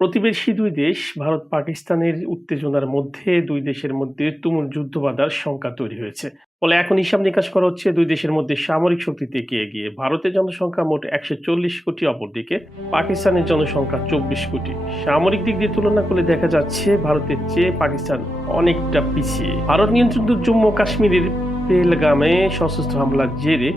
প্রতিবেশী দুই দেশ, ভারত, পাকিস্তানের উত্তেজনার মধ্যে দুই দেশের মধ্যে তুমুল যুদ্ধ বাঁধার শঙ্কা তৈরি হয়েছে। ফলে এখন হিসাব নিকাশ করা হচ্ছে দুই দেশের মধ্যে সামরিক শক্তিতে এগিয়ে গিয়ে। ভারতের জনসংখ্যা মোট একশো চল্লিশ কোটি, অপরদিকে পাকিস্তানের জনসংখ্যা চব্বিশ কোটি। সামরিক দিক দিয়ে তুলনা করলে দেখা যাচ্ছে ভারতের চেয়ে পাকিস্তান অনেকটা পিছিয়ে। ভারত নিয়ন্ত্রিত জম্মু কাশ্মীরের পেলগামে সশস্ত্র হামলার জেরে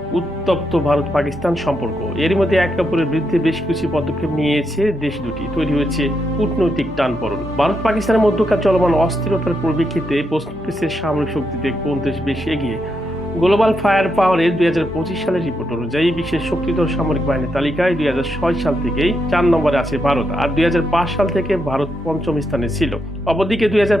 উত্তপ্ত ভারত পাকিস্তান সম্পর্ক। এরই মধ্যে এক অপরের বিরুদ্ধে বেশ কিছু পদক্ষেপ নিয়েছে দেশ দুটি। তৈরি হয়েছে কূটনৈতিক টানপরণ ভারত পাকিস্তানের মধ্যকার চলমান অস্থিরতার পরিপ্রেক্ষিতে পশ্চিম সামরিক শক্তিতে কোন দেশ বেশি এগিয়ে? গ্লোবাল ফায়ার পাওয়ারের দুই হাজার পঁচিশ সালের রিপোর্ট অনুযায়ী বিশ্বের শক্তিধর সামরিক বাহিনীর তালিকায় দুই হাজার ছয় সাল থেকেই চার নম্বরে আছে ভারত আর দুই হাজার পাঁচ সাল থেকে ভারত পঞ্চম স্থানে ছিল। অপরদিকে দুই হাজার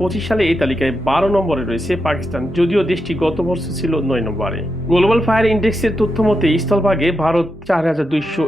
পঁচিশ সালে এই তালিকায় বারো নম্বরে রয়েছে পাকিস্তান, যদিও দেশটি গত বছর ছিল নয় নম্বরে। গ্লোবাল ফায়ার ইন্ডেক্সের তথ্য মতে স্থলভাগে ভারত চার হাজার দুইশো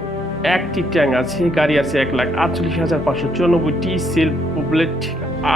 একটি ট্যাঙ্ক আছে, গাড়ি আছে এক লাখ আটচল্লিশ হাজার পাঁচশো চুরানব্বইটি সেলফ বুবলেট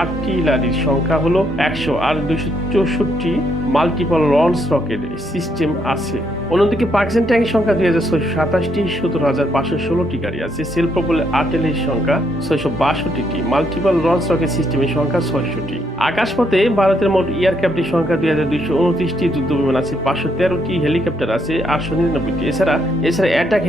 আর্টিলারির সংখ্যা হলো একশো আর দুইশো চৌষট্টি মাল্টিপল লঞ্চ রকেট সিস্টেম আছে। অন্যদিকে পাকিস্তান ট্যাঙ্কের সংখ্যা দুই হাজার ছয়শো সাতাশটি, সতেরো হাজার পাঁচশো ষোলোটি গাড়ি আছে। সেলফ প্রবল আর্টিলারির সংখ্যা ছয়শো বাষট্টিটি মাল্টিপল লঞ্চ রকেট সিস্টেমের সংখ্যা ছয়শটি আকাশপথে ভারতের মোট এয়ারক্রাফটের সংখ্যা দুই হাজার দুইশো উনত্রিশটি যুদ্ধ বিমান আছে পাঁচশো তেরোটি, হেলিকপ্টার আছে আটশো নিরানব্বইটি। এছাড়া এছাড়া অ্যাটাক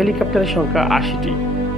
হেলিকপ্টারের সংখ্যা আশিটি।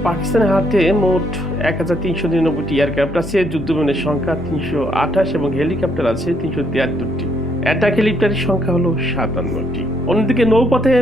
পাকিস্তানের হাতে মোট এক হাজার তিনশো নিরানব্বইটি এয়ারক্রাফট আছে যুদ্ধ বিমানের সংখ্যা তিনশো আঠাশ এবং হেলিকপ্টার আছে তিনশো তিয়াত্তরটি। অ্যাটাক হেলিকপ্টারের সংখ্যা হলো সাতান্নটি। অন্যদিকে নৌপথে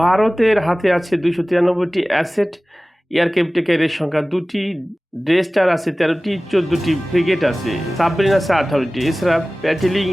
ভারতের হাতে আছে দুইশো তিরানব্বইটি অ্যাসেট এয়ারক্রাফটের সংখ্যা দুটি ড্রেস্টার আছে তেরোটি, চোদ্দটি ফ্রিগেট আছে সাবমেরিন আছে আঠারোটি, এছাড়া প্যাটেলিং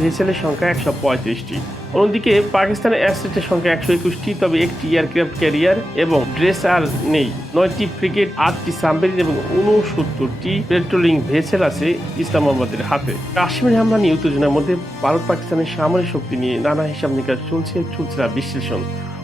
ভেসেলের সংখ্যা একশো পঁয়ত্রিশটি। অন্যদিকে পাকিস্তানের অ্যাসেটের সংখ্যা একশো একুশটি, তবে একটি এয়ারক্রাফট ক্যারিয়ার এবং ড্রেস আর নেই। নয়টি ফ্রিগেট, আটটি সাবমেরিন এবং উনসত্তরটি পেট্রোলিং ভেসেল আছে ইসলামাবাদের হাতে। কাশ্মীর হামলা নিয়ে উত্তেজনার মধ্যে ভারত পাকিস্তানের সামরিক শক্তি নিয়ে নানা হিসাব নিকাশ চলছে চুচরা বিশ্লেষণ।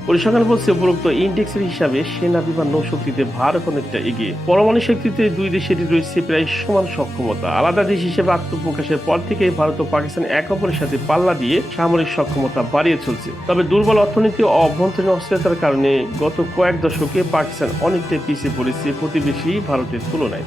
পরিসংখ্যান বলছে উপরোক্ত ইন্ডেক্সের হিসাবে সেনা বিমান নৌশক্তিতে ভারত অনেকটা এগিয়ে। পরমাণু শক্তিতে দুই দেশেরই রয়েছে প্রায় সমান সক্ষমতা। আলাদা দেশ হিসেবে আত্মপ্রকাশের পর থেকেই ভারত ও পাকিস্তান এক অপরের সাথে পাল্লা দিয়ে সামরিক সক্ষমতা বাড়িয়ে চলছে। তবে দুর্বল অর্থনীতি ও অভ্যন্তরীণ অস্থিরতার কারণে গত কয়েক দশকে পাকিস্তান অনেকটাই পিছিয়ে পড়েছে প্রতিবেশী ভারতের তুলনায়।